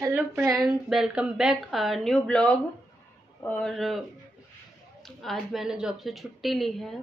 Hello friends, welcome back our new blog. और आज मैंने जॉब से छुट्टी ली है।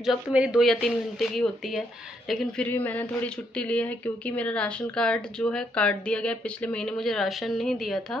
जॉब तो मेरी दो या तीन घंटे की होती है, लेकिन फिर भी मैंने थोड़ी छुट्टी ली है क्योंकि मेरा राशन कार्ड जो है, काट दिया गया। पिछले महीने मुझे राशन नहीं दिया था।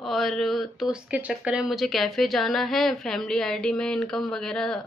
और तो उसके चक्कर में मुझे कैफ़े जाना है, फैमिली आईडी में इनकम वगैरह।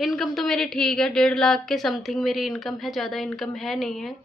इनकम तो मेरी ठीक है, डेढ़ लाख के समथिंग मेरी इनकम है, ज़्यादा इनकम है नहीं है।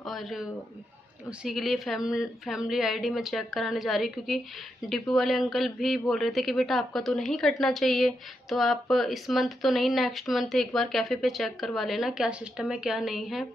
और उसी के लिए फैमिली फैमिली आईडी में चेक कराने जा रही हूँ, क्योंकि डिपो वाले अंकल भी बोल रहे थे कि बेटा आपका तो नहीं कटना चाहिए तो आप इस मंथ तो नहीं, नेक्स्ट मंथ एक बार कैफ़े पे चेक करवा लेना क्या सिस्टम है, क्या नहीं है।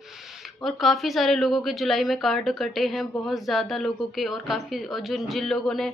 और काफ़ी सारे लोगों के जुलाई में कार्ड कटे हैं, बहुत ज़्यादा लोगों के और काफ़ी, और जो जिन लोगों ने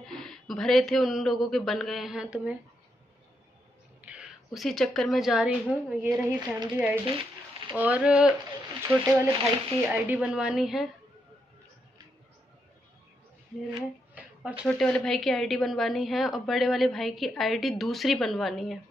भरे थे उन लोगों के बन गए हैं तो मैं उसी चक्कर में जा रही हूँ। ये रही फैमिली आईडी और छोटे वाले भाई की आईडी बनवानी है। ये है। और छोटे वाले भाई की आईडी बनवानी है और बड़े वाले भाई की आईडी दूसरी बनवानी है।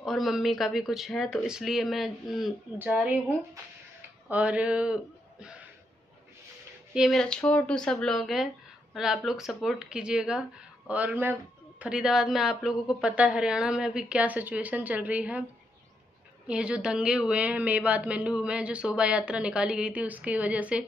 और मम्मी का भी कुछ है तो इसलिए मैं जा रही हूँ। और, ये मेरा छोटू सा ब्लॉग है और आप लोग सपोर्ट कीजिएगा। और मैं, फरीदाबाद में आप लोगों को पता है, हरियाणा में अभी क्या सिचुएशन चल रही है। ये जो दंगे हुए हैं मेवात मेन्यू में जो शोभा यात्रा निकाली गई थी, उसकी वजह से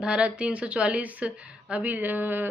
धारा तीन सौ चालीस अभी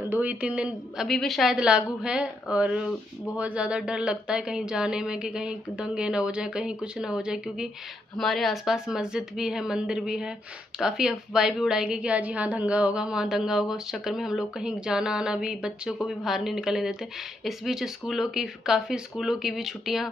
दो ही तीन दिन अभी भी शायद लागू है और बहुत ज़्यादा डर लगता है कहीं जाने में कि कहीं दंगे ना हो जाए, कहीं कुछ ना हो जाए, क्योंकि हमारे आसपास मस्जिद भी है, मंदिर भी है। काफ़ी अफवाह भी उड़ाई गई कि आज यहाँ दंगा होगा, वहाँ दंगा होगा। उस चक्कर में हम लोग कहीं जाना आना भी, बच्चों को भी बाहर नहीं निकलने देते। इस बीच स्कूलों की, काफ़ी स्कूलों की भी छुट्टियाँ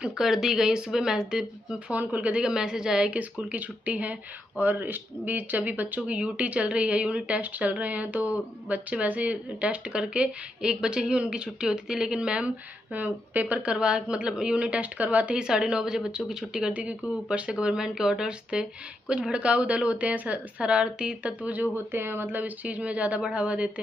कर दी गई। सुबह मैसेज फ़ोन खोल कर देखा, मैसेज आया कि स्कूल की छुट्टी है और इस बीच अभी बच्चों की यूटी चल रही है, यूनिट टेस्ट चल रहे हैं तो बच्चे वैसे टेस्ट करके एक बजे ही उनकी छुट्टी होती थी, लेकिन मैम पेपर करवा मतलब यूनिट टेस्ट करवाते ही साढ़े नौ बजे बच्चों की छुट्टी करती क्योंकि ऊपर से गवर्नमेंट के ऑर्डर्स थे। कुछ भड़काऊ दल होते हैं शरारती तत्व जो होते हैं मतलब इस चीज़ में ज़्यादा बढ़ावा देते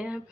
हैं।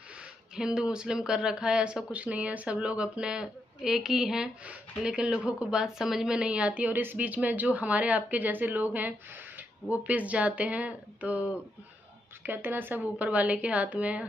हिंदू, मुस्लिम कर रखा है, ऐसा कुछ नहीं है, सब लोग अपने एक ही हैं लेकिन लोगों को बात समझ में नहीं आती और इस बीच में जो हमारे आपके जैसे लोग हैं वो पिस जाते हैं। तो कहते ना सब ऊपर वाले के हाथ में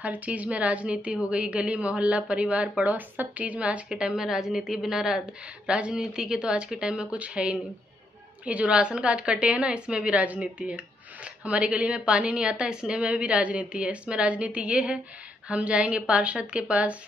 हर चीज़ में राजनीति हो गई गली मोहल्ला परिवार पड़ोस सब चीज़ में आज के टाइम में राजनीति बिना राज, राजनीति के तो आज के टाइम में कुछ है ही नहीं। ये जो राशन कार्ड कटे हैं ना इसमें भी राजनीति है। हमारी गली में पानी नहीं आता इसमें भी राजनीति है। इसमें राजनीति ये है हम जाएँगे पार्षद के पास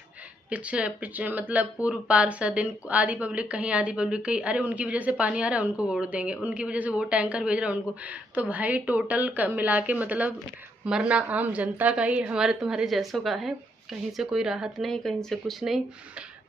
पिछले पिछले मतलब पूर्व पार्षद, इन आदि पब्लिक, कहीं आदि पब्लिक, कहीं, अरे उनकी वजह से पानी आ रहा है, उनको वोट देंगे। उनकी वजह से वो टैंकर भेज रहा है उनको। तो भाई, टोटल मिला के मतलब मरना आम जनता का ही, हमारे तुम्हारे जैसों का है। कहीं से कोई राहत नहीं, कहीं से कुछ नहीं।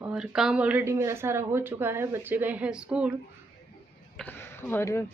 और काम ऑलरेडी मेरा सारा हो चुका है, बच्चे गए हैं स्कूल। और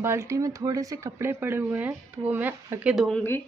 बाल्टी में थोड़े से कपड़े पड़े हुए हैं तो वो मैं आके धोऊँगी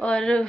और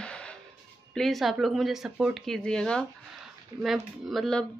प्लीज़ आप लोग मुझे सपोर्ट कीजिएगा। मैं मतलब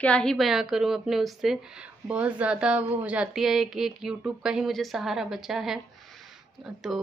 क्या ही बयां करूँ अपने उससे। बहुत ज़्यादा वो हो जाती है एक एक यूट्यूब का ही मुझे सहारा बचा है। तो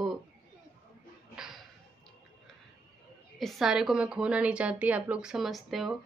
इस सारे को मैं खोना नहीं चाहती, आप लोग समझते हो।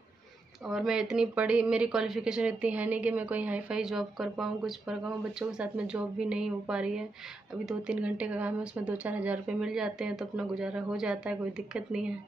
और मैं इतनी पढ़ी, मेरी क्वालिफ़िकेशन इतनी है नहीं कि मैं कोई हाई फाई जॉब कर पाऊँ, कुछ कर पाऊँ, बच्चों के साथ में जॉब भी नहीं हो पा रही है। अभी दो तीन घंटे का काम है, उसमें दो चार हज़ार रुपये मिल जाते हैं तो अपना गुजारा हो जाता है, कोई दिक्कत नहीं है।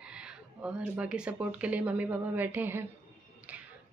और बाकी सपोर्ट के लिए मम्मी पापा बैठे हैं।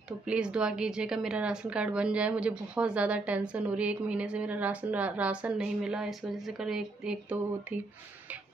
तो प्लीज़ दुआ कीजिएगा मेरा राशन कार्ड बन जाए। मुझे बहुत ज़्यादा टेंशन हो रही है। एक महीने से मेरा राशन राशन नहीं मिला। इस वजह से कर एक एक तो वो थी।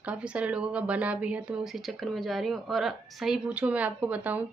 काफ़ी सारे लोगों का बना भी है तो मैं उसी चक्कर में जा रही हूँ। और सही पूछूँ, मैं आपको बताऊँ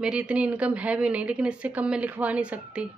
मेरी इतनी इनकम है भी नहीं लेकिन इससे कम मैं लिखवा नहीं सकती।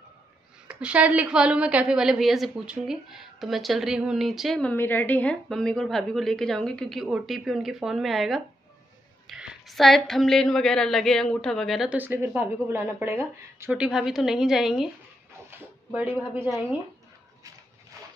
शायद लिखवा लूँ मैं कैफ़े वाले भैया से पूछूँगी। तो मैं चल रही हूँ नीचे मम्मी रेडी हैं। मम्मी को और भाभी को लेके जाऊँगी क्योंकि ओटीपी उनके फ़ोन में आएगा। शायद थमलेन वगैरह लगे अंगूठा वगैरह तो इसलिए फिर भाभी को बुलाना पड़ेगा। छोटी भाभी तो नहीं जाएँगी बड़ी भाभी जाएँगी।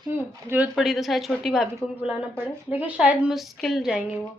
हम्म, ज़रूरत पड़ी तो शायद छोटी भाभी को भी बुलाना पड़े। लेकिन शायद मुश्किल जाएँगे वो।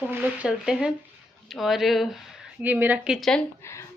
तो हम लोग चलते हैं और ये मेरा किचन।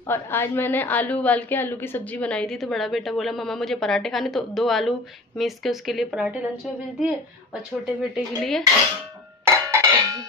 और आज मैंने आलू उबाल के आलू की सब्ज़ी बनाई थी तो बड़ा बेटा बोला, मम्मा, मुझे पराठे खाने तो दो आलू मीस के उसके लिए पराठे लंच में भेज दिए और छोटे बेटे के लिए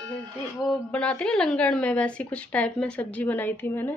भेज दी। वो बनाती ना लंगड़ में, वैसी कुछ टाइप में सब्ज़ी बनाई थी मैंने।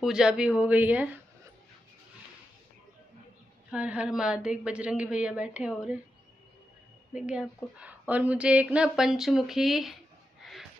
पूजा भी हो गई है। हर हर महादेव, बजरंगी भैया बैठे हो रहे देख आपको। और मुझे एक ना पंचमुखी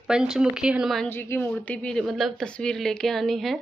पंचमुखी हनुमान जी की मूर्ति भी मतलब तस्वीर लेके आनी है।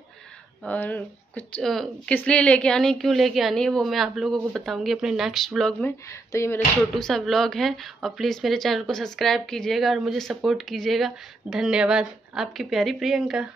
और कुछ आ, किस लिए लेके आनी क्यों लेके आनी है वो मैं आप लोगों को बताऊँगी अपने नेक्स्ट व्लॉग में। तो ये मेरा छोटू सा व्लॉग है और प्लीज़ मेरे चैनल को सब्सक्राइब कीजिएगा और मुझे सपोर्ट कीजिएगा। धन्यवाद। आपकी प्यारी प्रियंका।